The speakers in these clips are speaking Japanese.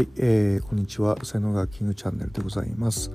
はい、えー、こんにちは。才能学キングチャンネルでございます。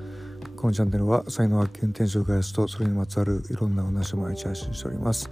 このチャンネルは才能学研転職開発とそれにまつわるいろんなお話を毎日配信しております。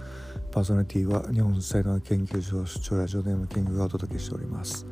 パーソナリティは日本才能学研究所出張ラジオネームキングがお届けしております。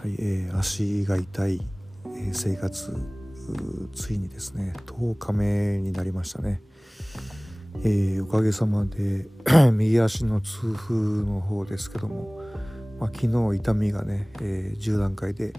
はい、えー、足が痛い、えー、生活ついにですね10日目になりましたね。えー、おかげさまで 右足の痛風の方ですけどもまあ、昨日痛みがね、えー、10段階で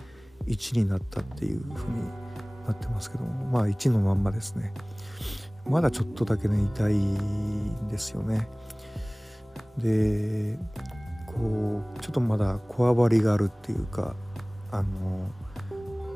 1になったっていう風になってますけどもまあ1のまんまですね。まだちょっとだけね痛いんですよね。でこうちょっとまだこわばりがあるっていうかあの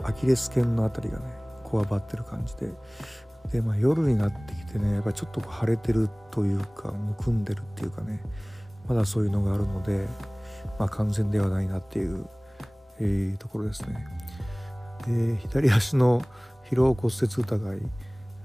アキレス腱の辺りがねこわばってる感じで。で、まあ、夜になってきてねやっぱちょっと腫れてるというかむくんでるっていうかねまだそういうのがあるのでまあ、完全ではないなっていう、えー、ところですね。で左足の疲労骨折疑い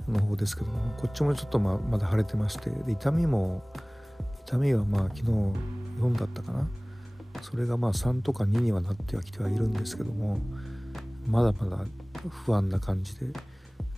の方ですけどもこっちもちょっとままだ腫れてましてで痛みも痛みはまあ昨日4だったかなそれがまあ3とか2にはなってはきてはいるんですけどもまだまだ不安な感じで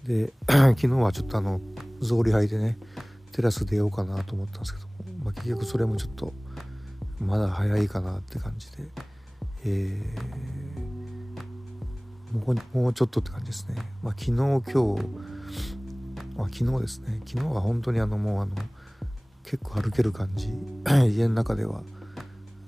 で 昨日はちょっとあの草履履いてねテラス出ようかなと思ったんですけども、まあ、結局それもちょっとまだ早いかなって感じで、えー、もうちょっとって感じですね。まあ、昨日今日、まあ、昨日ですね昨日は本当にあのもうあの結構歩ける感じ 家の中では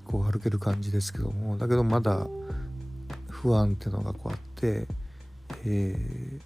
こう歩ける感じですけどもだけどまだ不安っていうのがこうあって、え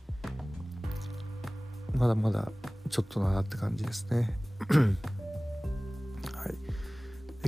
ー、まだまだちょっとなって感じですね。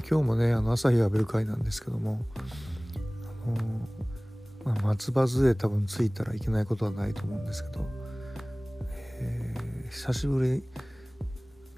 今日もねあの朝日を浴びる会なんですけどもあの、まあ、松葉杖多分ついたらいけないことはないと思うんですけど、えー、久しぶり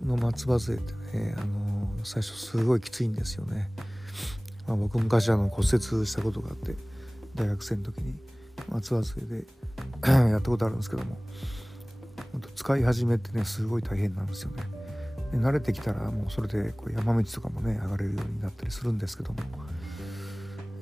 の松葉杖ってねあの最初すごいきついんですよね。まあ、僕昔あの骨折したことがあって大学生の時に松葉杖で やったことあるんですけども使い始めってねすごい大変なんですよね。慣れてきたらもうそれでこう山道とかもね上がれるようになったりするんですけども、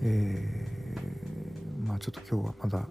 えー、まあちょっと今日はまだ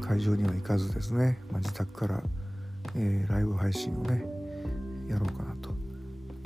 会場には行かずですね、まあ、自宅から、えー、ライブ配信をねやろうかなと。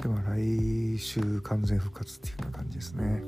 でまあ来週完全復活っていうような感じですね。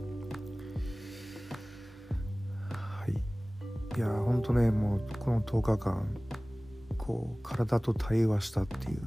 はい。いやほんとねもうこの10日間こう体と対話したっていう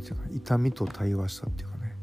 て言うか痛みと対話したっていうかね、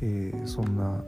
えー、そんな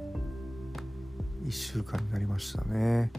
1週間になりましたね。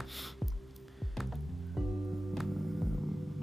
うん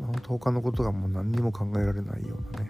本当他のことがもう何にも考えられないようなね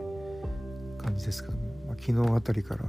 感じですけども、まあ、昨日あたりから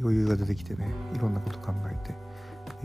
余裕が出てきてねいろんなこと考えて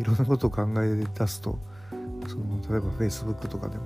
いろんなことを考え出すとその例えば Facebook とかでも、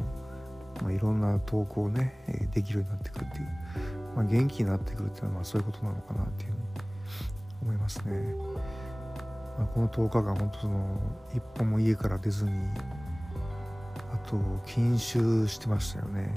まあ、いろんな投稿をねできるようになってくるっていうまあ、元気になってくるっていうのはまあそういうことなのかなっていうふうに思いますね。まあ、この10日間本当その一歩も家から出ずにあと禁酒してましたよね。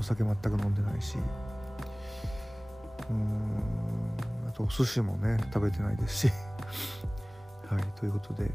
お酒全く飲んでないし。うんあとお寿司もね食べてないですし。はいということで、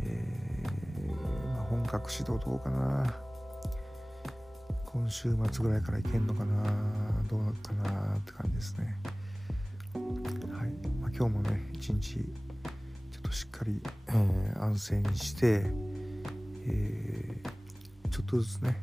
えーまあ、本格指導どうかな。今週末ぐらいからいけんのかなどうかなって感じですね。はい、まあ、今日もね一日ちょっとしっかり、えー、安静にして、えー、ちょっとずつね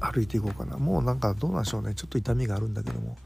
歩いていこうかな。もうなんかどうなんでしょうね。ちょっと痛みがあるんだけども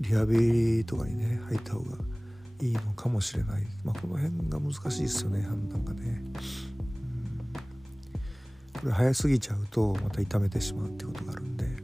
リハビリとかにね入った方がいいのかもしれない。まあこの辺が難しいですよね判断がね。これ早すぎちゃうとまた痛めてしまうってことがあるんで、はい、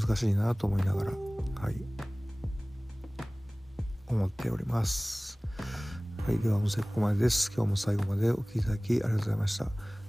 難しいなと思いながらはい思っております。はいでは音声ここまでです。今日も最後までお聴きいただきありがとうございました。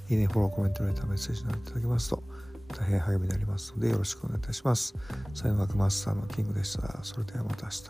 いいねフォローコメントレターメッセージなどいただけますと大変励みになりますのでよろしくお願いいたします。才能学マスターのキングでした。それではまた明日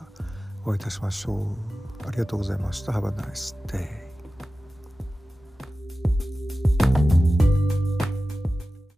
お会いいたしましょう。ありがとうございました。Have a nice day